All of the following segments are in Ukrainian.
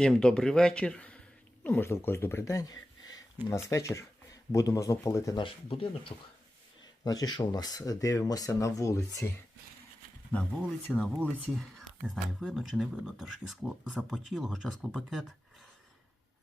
Всім добрий вечір. Ну, можливо, у когось добрий день. У нас вечір. Будемо знову палити наш будиночок. Значить, що у нас? Дивимося на вулиці. На вулиці, на вулиці. Не знаю, видно чи не видно, трошки скло запотіло, хоча склопакет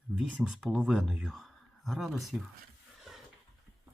8,5 градусів.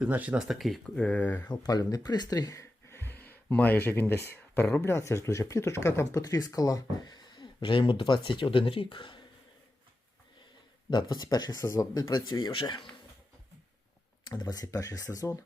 Значить, у нас такий е, опалювальний пристрій. Має вже він десь перероблятися, тут вже пліточка там потріскала. Вже йому 21 рік. Да, 21 сезон. Він працює вже. 21 сезон.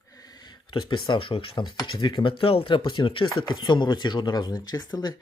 Хтось писав, що якщо там четвірки метал, треба постійно чистити. В цьому році жодного разу не чистили.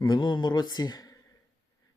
В минулому році.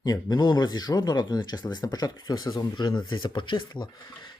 Ні, в минулому році жодного разу не чистили. Десь на початку цього сезону дружина здається почистила.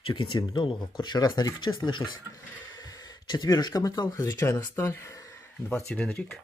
Чи в кінці минулого. Коротше, раз на рік чистили щось. Четвірочка метал, звичайна сталь. 21 рік.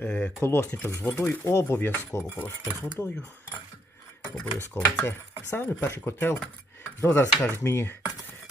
Е, Колосничок з водою. Обов'язково колосничок з водою. Обов'язково. Це саме перший котел. Знову зараз кажуть мені,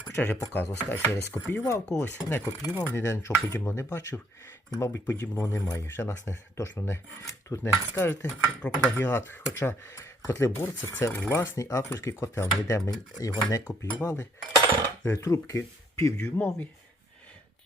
хоча ж я показував, скажуть, я десь копіював когось, не копіював, ніде нічого подібного не бачив. І, мабуть, подібного немає. Ще нас не, точно не, тут не скажете про плагіат. Хоча котли борця це власний авторський котел. Ніде ми його не копіювали. Е, Трубки півдюймові.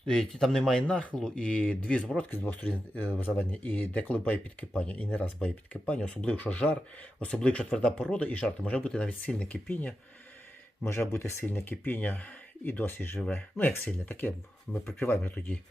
Е, Там немає нахилу і дві зворотки з двох сторін е, і деколи бає підкипання, і не раз бає підкипання, особливо, якщо жар, особливо, якщо тверда порода і жар, то може бути навіть сильне кипіння. Може бути сильне кипіння і досі живе. Ну, як сильне, таке ми прикриваємо тоді.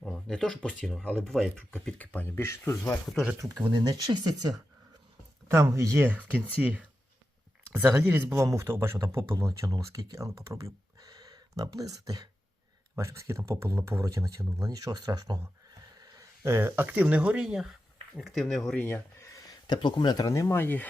О, не то, що постійно, але буває трубка підкипання. Більше тут зверху теж трубки вони не чистяться. Там є в кінці. Взагалі була муфта, бачимо, там попелу натягнуло скільки, але попробую наблизити. Бачимо, скільки там попелу на повороті натягнуло. Нічого страшного. Е, активне горіння. Активне горіння. Теплоакумулятора немає.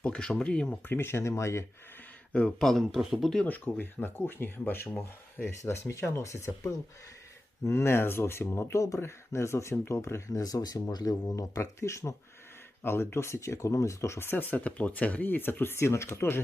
Поки що мріємо, приміщення немає. Е, Палимо просто будиночковий на кухні. Бачимо, е, сюди сміття носиться, пил. Не зовсім воно добре, не зовсім добре, не зовсім можливо воно практично, але досить економно за те, що все все тепло. Це гріється. Тут стіночка теж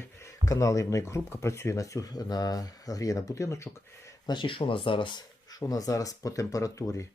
канали, як грубка працює на цю на гріє на будиночок. Значить, що у нас зараз? Що у нас зараз по температурі?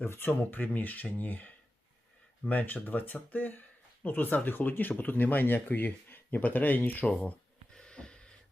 В цьому приміщенні менше 20. Ну тут завжди холодніше, бо тут немає ніякої ні батареї, нічого.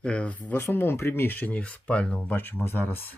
Е, В основному приміщенні спальному бачимо зараз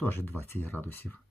теж 20 градусів.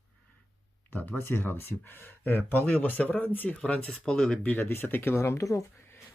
Так, 20 градусів. Е, Палилося вранці. Вранці спалили біля 10 кг дров.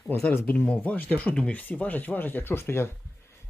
О, зараз будемо важити. А що думаю, всі важать, важать. А чого ж то я,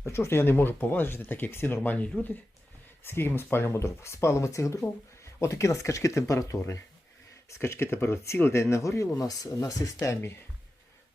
а чого ж то я не можу поважити, так як всі нормальні люди? Скільки ми спалимо дров? Спалимо цих дров. Отакі на скачки температури. Скачки температури. Цілий день не горіло у нас на системі.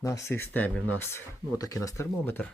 На системі у нас ну, отакий у нас термометр.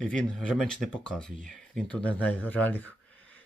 Він вже менше не показує. Він тут не знаю, реальних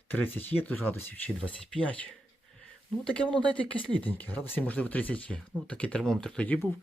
30 є тут градусів чи 25. Ну, таке воно, знаєте, якесь літеньке. Градусів, можливо, 30 є. Ну, такий термометр тоді був.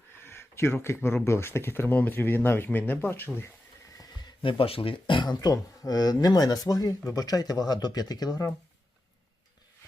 Ті роки, як ми робили, що таких термометрів навіть ми не бачили. Не бачили. Антон, е, немає нас ваги, вибачайте, вага до 5 кг.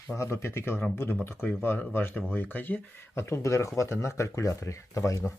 Вага до 5 кг. Будемо такої важити вагою, яка є. Антон буде рахувати на калькуляторі. Давай ну,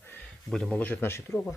будемо ложити наші дрова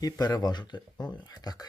і переважити. О, так.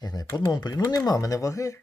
Не знаю, по одному полі. Ну нема мене ваги,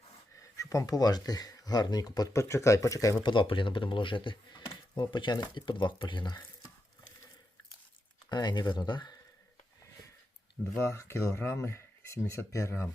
щоб вам поважити гарненько. По- Почекай, почекай, ми по два поліна будемо ложити. О, потягне і по два поліна. Ай, не видно, так? Да? 2 кілограми 75 грам.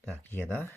Так, є, да?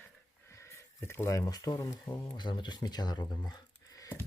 Відкладаємо в сторону. О, зараз ми тут сміття наробимо.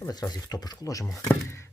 А ми одразу їх в топочку ложимо.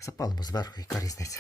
Запалимо зверху, яка різниця.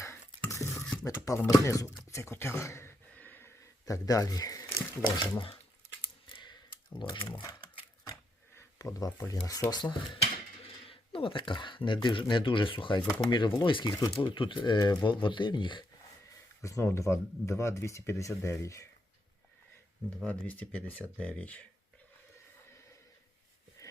Ми то палимо знизу цей котел. Так, далі ложимо. Ложимо по два поліна сосна. Ну, ось така, не дуже, не дуже суха. Якби по мірі вологі, скільки тут, тут е, води в них. Знову 2, 2 259. 2 259.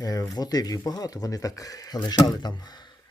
Е, Води в їх багато, вони так лежали там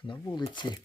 на вулиці,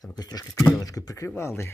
там якось трошки клеєночкою прикривали,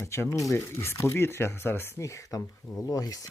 натягнули із повітря, зараз сніг, там вологість.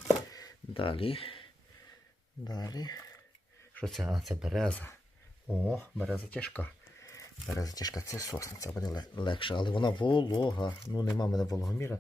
Далі. Далі. Що це? А, це береза. О, береза тяжка. Береза тяжка, це сосна, це буде легше, але вона волога. Ну, нема в мене вологоміра.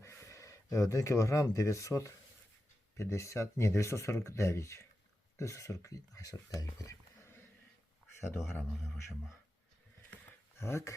1 кг 950, ні, 949. 949, хай 49 буде. 60 грама виважимо. Так.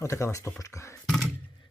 Ось така у нас стопочка.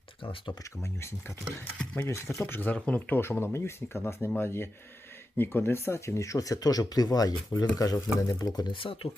Така у нас топочка манюсінька тут. Манюсінька топочка, за рахунок того, що вона манюсінька, у нас немає ні конденсатів, нічого. Це теж впливає. Людина каже, от в мене не було конденсату.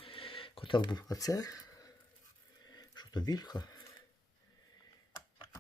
Котел був. А це? Що то вільха?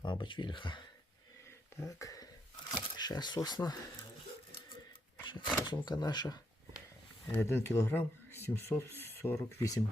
Мабуть, вільха. Так. Ще сосна. Ще сосунка наша. 1 кг 748.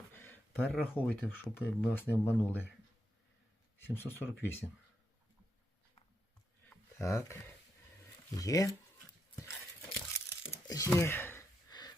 Перераховуйте, щоб ми вас не обманули. 748. Так. Є. Є.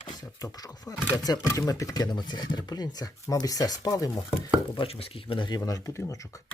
Все, фарбі. А це потім ми підкинемо цих триполінця. Мабуть, все спалимо. Побачимо, скільки ми нагріє наш будиночок.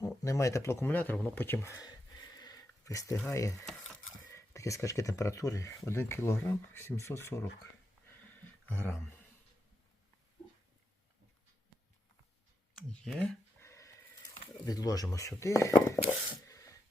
Ну, немає теплоакумулятора, воно потім вистигає. Такі скачки температури 1 кг 740 грам. Є. Відложимо сюди.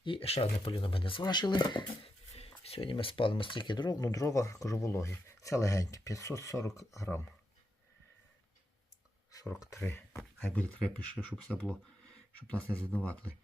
І ще одне поліно ми не зважили. Сьогодні ми спалимо стільки дров, ну дрова кажу. Це легеньке, 540 грам. 43. Хай буде треба пише, щоб все було, щоб нас не звинуватили.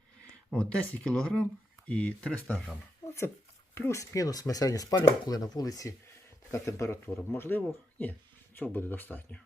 От 10 кг і 300 грам. Ну, це плюс-мінус. Ми сьогодні спалюємо, коли на вулиці така температура. Можливо, ні, цього буде достатньо.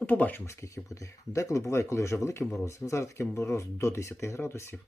Ну, побачимо, скільки буде. Деколи буває, коли вже великий мороз. Ну, зараз такий мороз до 10 градусів.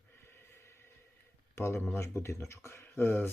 Палимо наш будиночок. Е,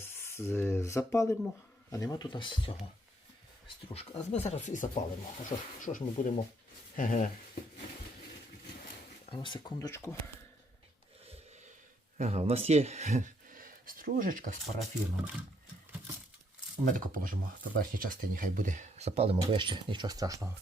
Запалимо, а нема тут у нас цього стружка. А ми зараз і запалимо. А що, що ж ми будемо? Ге-ге. Ну, секундочку. Ага, у нас є стружечка з парафіном. Ми тако положимо по верхній частині, хай буде. Запалимо, бо ще нічого страшного.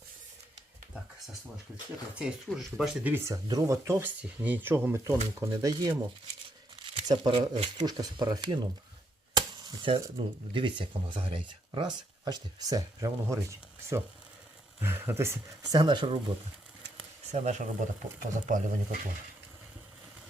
Так, заслоночку відкрити. Цієї стружечки, бачите, дивіться, дрова товсті, нічого ми тоненько не даємо. Це пара, е, стружка з парафіном. Це, ну, дивіться, як воно загоряється. Раз, бачите, все, вже воно горить. Все. Ось вся наша робота. Вся наша робота по, по запалюванню котла.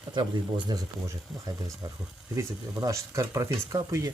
А треба буде було знизу положити. Ну, хай буде зверху. Дивіться, вона ж парафін скапує.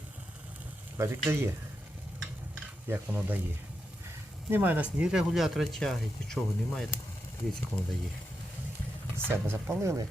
Бачите, дає. Як воно дає. Немає у нас ні регулятора тяги, нічого немає. Дивіться, як воно дає. Все, ми запалили.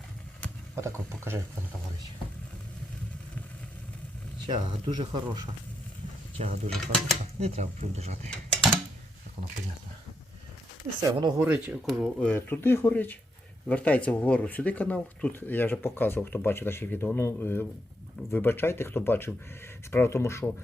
Отак от покажи, як воно там горить. Тяга дуже хороша. Тяга дуже хороша. Не треба приближати. Як воно понятно. І все, воно горить, кажу, е, туди горить. Вертається вгору сюди канал. Тут я вже показував, хто бачив наші відео. Ну, е, вибачайте, хто бачив. Справа в тому, що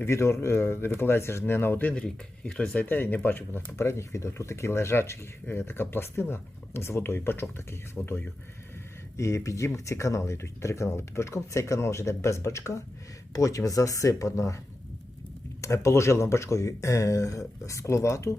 відео е, викладається ж не на один рік, і хтось зайде і не бачив у нас попередніх відео. Тут такий лежачий, така пластина з водою, бачок такий з водою. І під ним ці канали йдуть. Три канали під бачком. Цей канал вже йде без бачка. Потім засипана, е, положили на бачкові е, скловату.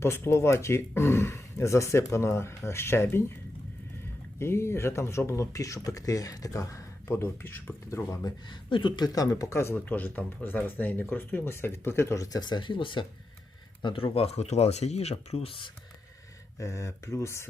По скловаті засипана е, щебінь. І вже там зроблено піч, щоб пекти така піч, пекти дровами. Ну і тут плитами показували теж там. Зараз нею не користуємося. Від плити теж це все грілося. На дровах готувалася їжа, плюс, плюс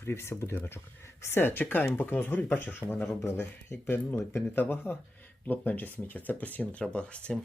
грівся будиночок. Все, чекаємо, поки воно згорить. Бачите, що ми наробили. Якби, ну, якби не та вага, було менше сміття. Це постійно треба з цим.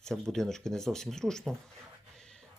Це в будиночку не зовсім зручно.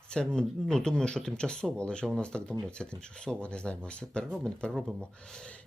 Це, ну, думаю, що тимчасово, але вже у нас так давно це тимчасово, не знаємо, все переробимо, переробимо.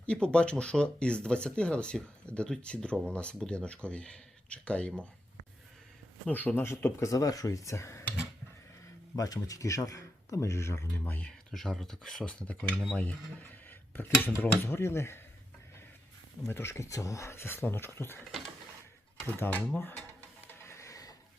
І побачимо, що із 20 градусів дадуть ці дрова у нас будиночкові. Чекаємо. Ну що, наша топка завершується. Бачимо тільки жар. Та майже жару немає. Жару так, сосни такої немає. Практично дрова згоріли. Ми трошки цього заслоночку тут придавимо.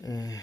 Е,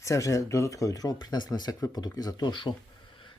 Це вже додаткові дрова принесли на всяк випадок із-за того, що,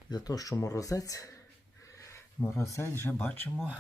із-за того, що морозець. Морозець вже бачимо.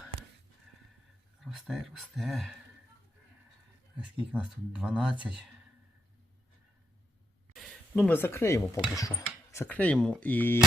Росте, росте. Скільки у нас тут? 12. Ну, ми закриємо поки що. Закриємо і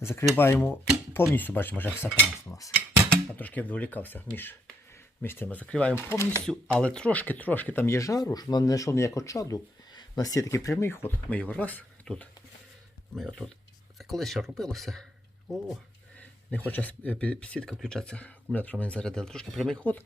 закриваємо повністю, бачимо, вже все у нас. Я трошки відволікався між, між цими. Закриваємо повністю, але трошки-трошки там є жару, щоб нам не йшло ніякого чаду. У нас є такий прямий ход. Ми його раз тут. Ми його тут. Це колись ще робилося. О, не хоче с- підсвітка включатися. Акумулятор ми зарядили. Трошки прямий ход.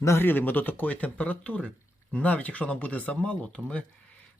Нагріли ми до такої температури. Навіть якщо нам буде замало, то ми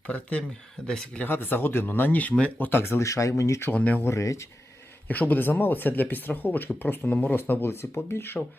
перед тим десь лягати за годину. На ніч ми отак залишаємо, нічого не горить. Якщо буде замало, це для підстраховочки, просто на мороз на вулиці побільшав.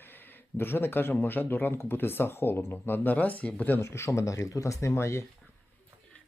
Дружина каже, може до ранку буде захолодно. На, наразі будиночки, що ми нагріли? Тут у нас немає.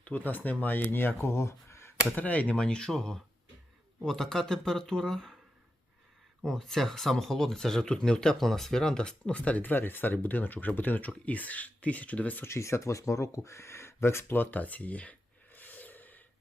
Тут нас немає ніякого батареї, немає нічого. О, така температура. О, це саме холодне, це вже тут не утеплена віранда. Ну, старі двері, старий будиночок, вже будиночок із 1968 року в експлуатації.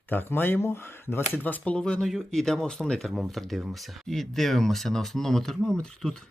Так, маємо 22,5 і йдемо основний термометр дивимося. І дивимося на основному термометрі. Тут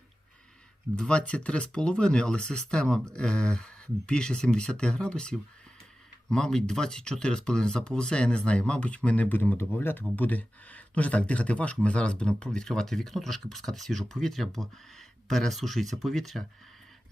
23,5, але система е, більше 70 градусів. Мабуть, 24,5 заповзе, я не знаю. Мабуть, ми не будемо додати, бо буде ну, вже так, дихати важко. Ми зараз будемо відкривати вікно, трошки пускати свіже повітря, бо пересушується повітря.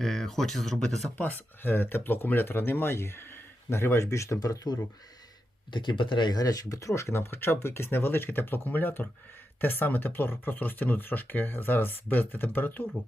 Е, хоче зробити запас, е, теплоакумулятора немає. Нагріваєш більшу температуру. Такі батареї гарячі би трошки, нам хоча б якийсь невеличкий теплоакумулятор. Те саме тепло просто розтягнути трошки зараз збити температуру,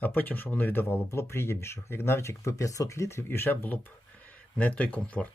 а потім, щоб воно віддавало, було приємніше. Як навіть якби 500 літрів і вже було б не той комфорт.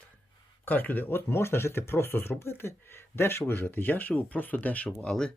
Кажуть люди, от можна жити просто зробити, дешево жити. Я живу просто дешево, але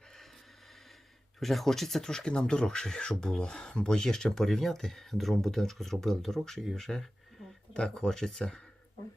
вже хочеться трошки нам дорогше, щоб було. Бо є з чим порівняти. Другому будиночку зробили дорогше і вже так хочеться.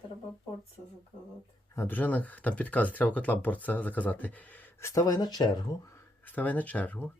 Треба порцію заказати. А дружина там підказує, треба котла борця заказати. Ставай на чергу. Ставай на чергу.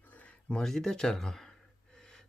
Може, йде черга.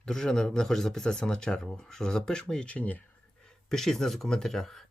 Дружина не хоче записатися на чергу. Що запишемо її чи ні? Пишіть знизу в коментарях.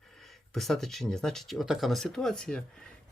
Писати чи ні. Значить, отака на ситуація.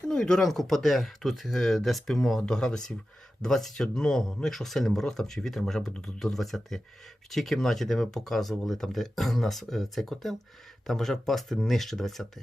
І, Ну і до ранку паде тут, е, де спимо, до градусів 21. Ну, якщо сильний мороз там, чи вітер, може бути до, до 20. В тій кімнаті, де ми показували, там, де у нас е, цей котел, там може впасти нижче 20.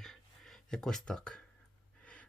Якось так.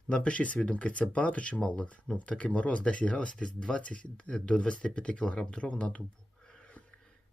Напишіть свої думки, це багато чи мало. Ну, такий мороз 10 градусів, десь 20 до 25 кг дров на добу.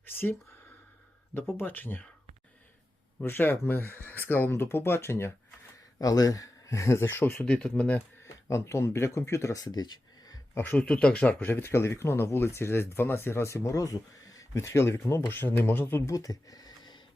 Всім до побачення. Вже ми сказали до побачення, але зайшов сюди, тут мене Антон біля комп'ютера сидить. А що тут так жарко? Вже відкрили вікно на вулиці десь 12 градусів морозу. Відкрили вікно, бо ще не можна тут бути.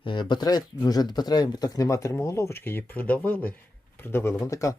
Е, Батарея, вже батарея так нема термоголовочки, її придавили. Придавили. Вона така,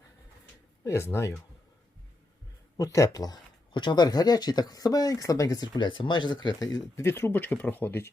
ну я знаю. Ну, тепла. Хоча верх гарячий, так слабенька, слабенька циркуляція, майже закрита. І Дві трубочки проходять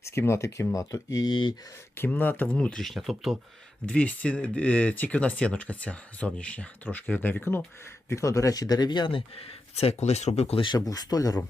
з кімнати в кімнату. І кімната внутрішня. Тобто дві стіни, е, тільки одна стіночка ця зовнішня, трошки одне вікно. Вікно, до речі, дерев'яне. Це колись робив, коли ще був столяром.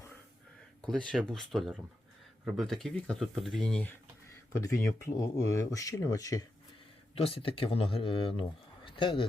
Колись ще був столяром. Робив такі вікна, тут подвійні, подвійні е, ощільнювачі. Досить таке воно е, ну,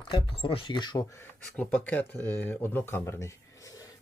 тепло, хороше, тільки що склопакет однокамерний.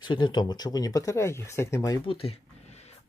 Суть не в тому, чавунні батареї, все як не має бути.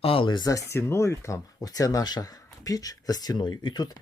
Але за стіною там, оця наша піч за стіною, і тут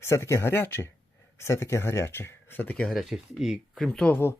все таке гаряче, все таке гаряче, все таке гаряче. І крім того,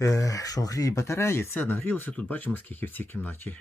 е, що гріє батареї, це нагрілося тут, бачимо, скільки в цій кімнаті.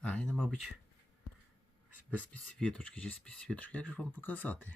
А, і не, мабуть, без підсвіточки чи з підсвіточки. Як же вам показати?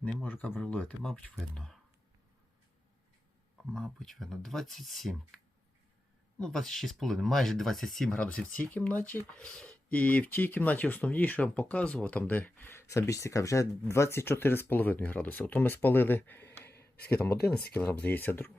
Не можу камеру ловити, мабуть, видно. Мабуть, видно. 27. Ну, 26,5, майже 27 градусів в цій кімнаті. І в тій кімнаті основній, що я вам показував, там, де сам більш цікавий, вже 24,5 градуси. Ото ми спалили скільки там 11 кг, здається, дров.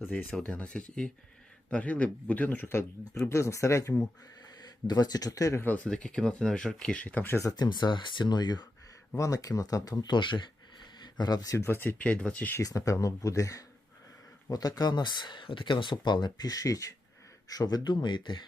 Здається, 11. І нагріли будиночок так, приблизно в середньому 24 градуси, деякі кімнати навіть жаркіші. Там ще за тим, за стіною ванна кімната, там теж градусів 25-26, напевно, буде. Отака у нас, отаке у нас опалення. Пишіть, що ви думаєте.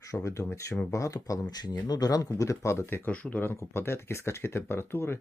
Що ви думаєте, чи ми багато палимо чи ні? Ну, до ранку буде падати, я кажу, до ранку паде такі скачки температури.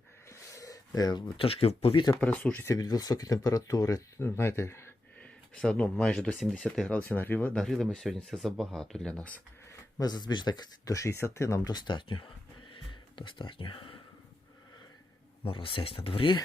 Е, трошки повітря пересушиться від високої температури. Знаєте, все одно майже до 70 градусів нагріли, нагріли ми сьогодні. Це забагато для нас. Ми зазвичай так до 60 нам достатньо. Достатньо. Морозець на дворі.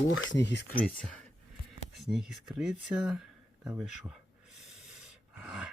Ох, сніг іскриться. Сніг іскриться. Та ви що? А,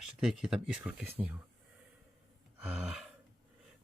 ще деякі там іскорки снігу. А,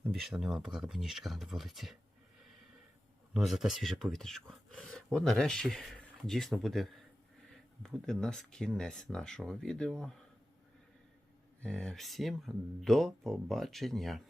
ну більше там немає поки ніжка на вулиці. Ну, зате свіже повітрячко. От нарешті дійсно буде, буде нас кінець нашого відео. Е, Всім до побачення.